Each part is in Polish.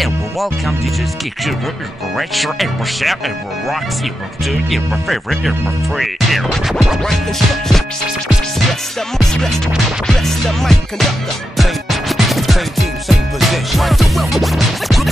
and we're welcome to just get you we're richer and we're shout and we're rocks and we're do and we're favorite and we're free. Right Yes, the yes, yes, the mic conductor. Same, team, same position.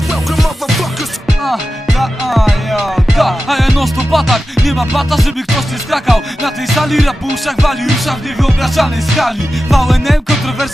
Welcome, motherfuckers. Uh, da, uh, yo. Da, a ja non stop atak Nie ma bata, żeby ktoś nie skakał Na tej sali rapuszach wali Już w niewyobrażalnej skali VNM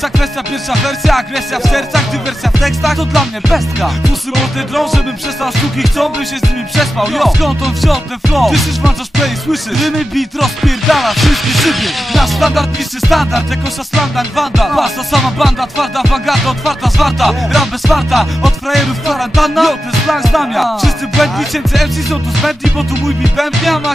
kwestia Pierwsza wersja, agresja w sercach Dywersja w tekstach, to dla mnie pestka. Pusy młode drą, żebym przestał sztuki. Chcą, bym się z nimi przespał. Yo, skąd on wziął ten flow? Słyszysz, włączasz play, słyszysz? Rymy, beat, rozpierdala wszystkie szyby. Nasz standard niższy standard, jako szaslandan wanda. Wasza sama banda, twarda awangarda, otwarta, zwarta Rap bez farta, od frajerów kwarantanna Yo, to jest plan znamia Wszyscy błędni, cięcy MC są tu zbędni Bo tu mój beat bębnia, a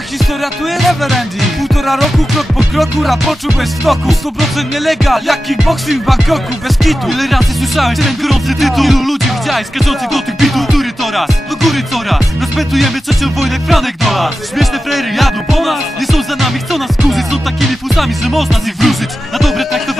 historia tu jest never ending. Półtora roku, krok po kroku, rap poczułeś w toku 100% nielegal, jak kickboxing w Bangkoku Bez kitu. Ile razy słyszałeś ten gorący tytuł? Ilu ludzi widziałeś skaczących do tych bitów? Góry coraz, do góry coraz Rozpętujemy trzecią wojnę, Franek do nas. Śmieszne frery jadą po nas. Nie są za nami, chcą nas kurzyć Są takimi fuzami, że można z nich wróżyć. Na dobre trzeba zasłużyć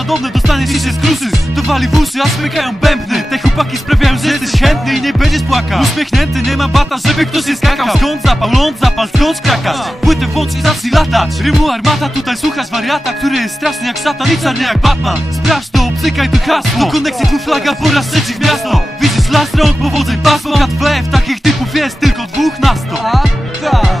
Nadobne dostaniesz się skruszysz To wali w uszy, a smykają bębny. Te chłopaki sprawiają, że jesteś chętny i nie będziesz płakał. Uśmiechnięty, nie ma bata, żeby ktoś nie skakał. Skąd zapał, ląd zapal, skąd krakasz Płytę włącz i zacznij latać. Rymu armata, tutaj słuchasz wariata Który jest straszny jak szatan i czarny jak Batman. Sprawdź to, psykaj to hasło. Do koneksji tu flaga po raz trzeci w miasto. Widzisz las rąk, powodzeń pasmo. Kat WF, takich typów jest tylko dwóch na sto. A, tak.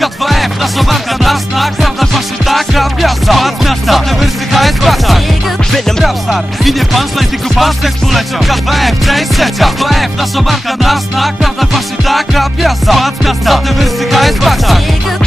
K2F, nasza marka, nasz znak Prawda właśnie tak, rap miasta Skład miasta. Za te wersy klasa Venom. Rapstar I nie punchline, tylko pastek poleciał K2F, część trzecia K2F, nasza marka, nasz znak Prawda właśnie tak, rap miasta Skład miasta. Za te wersy KS klasa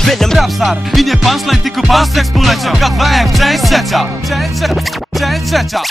Venom. Rapstar I nie punchline, tylko pastek poleciał K2F, część trzecia Część trzecia Część trzecia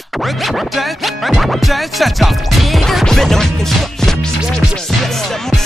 Część- Część trzecia Venom. Instructions.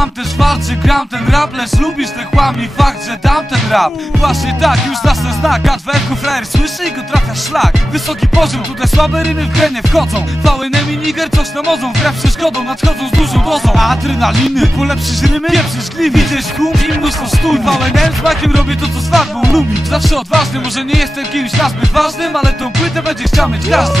Mam też walczy, gram ten rap Lecz lubisz te kłami, fakt, że dam ten rap. Właśnie tak, już ten znak Adwerku frajer słyszy i go trafia szlak. Wysoki poziom, tutaj słabe rymy w grę nie wchodzą. VNM i Niger coś namodzą Wbrew przeszkodą, nadchodzą z dużą dozą. Adrenaliny, polepszysz rymy, pieprzysz gliwi Widzisz tłum i mnóstwo stój VNM z makiem robię to co z farbą Lumi, zawsze odważny, może nie jestem kimś nazbyt ważnym Ale tą płytę będzie chciał mieć każdy.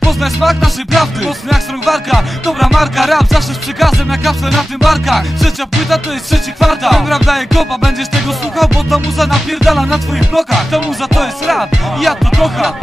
Poznaj smak naszej prawdy, mocny jak strong walka. Dobra marka, rap zawsze z przekazem jak kapsle na tym barkach. Trzecia płyta to jest trzeci kwartał. Ten rap daje kopa, będziesz tego słuchał Bo ta muza napierdala na twoich blokach. Ta muza to jest rap ja to kocham,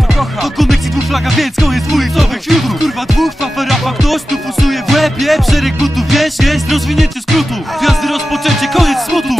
to koneksji tu flaga, więc koniec ulicowych śródów Kurwa dwóch, faferapa, ktoś tu fusuje w łebie. Szereg butów, wiesz, jest rozwinięcie skrótu. Gwiazdy rozpoczęcie, koniec smutu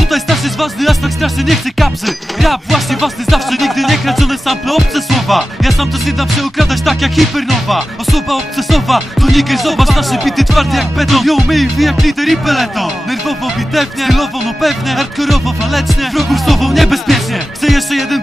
ważny, aż tak strasznie nie chcę kapsy. Rap właśnie ważny zawsze, nigdy nie kradzone sample, obce słowa. Ja sam też nie dam się ukradać tak jak hipernowa. Osoba obcesowa, to niger, zobacz nasze bity twarde jak beton. Ją my jak lider i peleton. Nerwowo, bitewnie, stylowo, no pewnie Hardkorowo, walecznie, wrogów słową niebezpiecznie. Chcę jeszcze jeden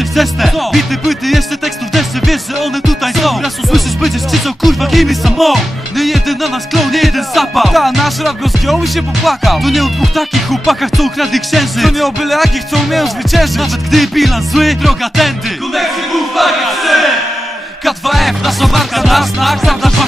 że chcesz te Co? Bity, płyty, jeszcze tekstów deszcze, wiesz, że one tutaj są. Raz usłyszysz, będziesz krzyczał, kurwa, kimi samo Nie jeden na nas klon, nie jeden zapał. Ta, nasz rap go zgiął i się popłakał. To nie o dwóch takich chłopakach, co ukradli księżyc. To nie o byle jakich, co umieją zwyciężyć. Nawet gdy bilans zły, droga tędy. Koneksji dwóch K2F, nasza marka, nasz znak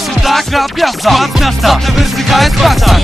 Właśnie tak, rap miasta Skład miasta. Za te wersy KS klasa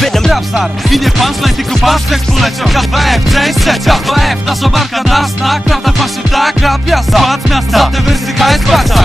Venom. Rapstar I nie punchline, tylko pastek poleciał. K2F, część trzecia K2F, nasza marka, nasz znak Prawda właśnie tak, rap miasta Skład miasta. Za te wersy KS klasa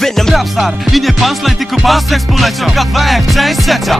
Venom. Rapstar I nie punchline, tylko pastek poleciał. K2F, część trzecia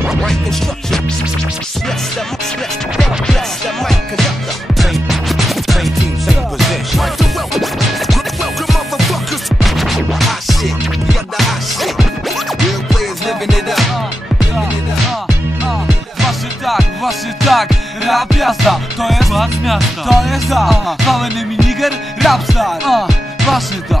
tak, właśnie tak. Rap jazda, to jest Skład miasta. To jest tak, VNM i Niger, Rapstar A, Właśnie tak.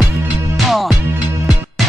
A,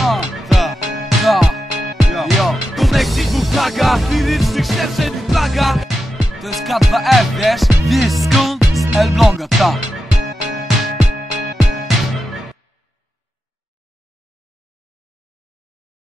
a, Tak. tak Yo, koneksji dwóch flaga Lirycznych szerzeń i flaga. To jest K2F,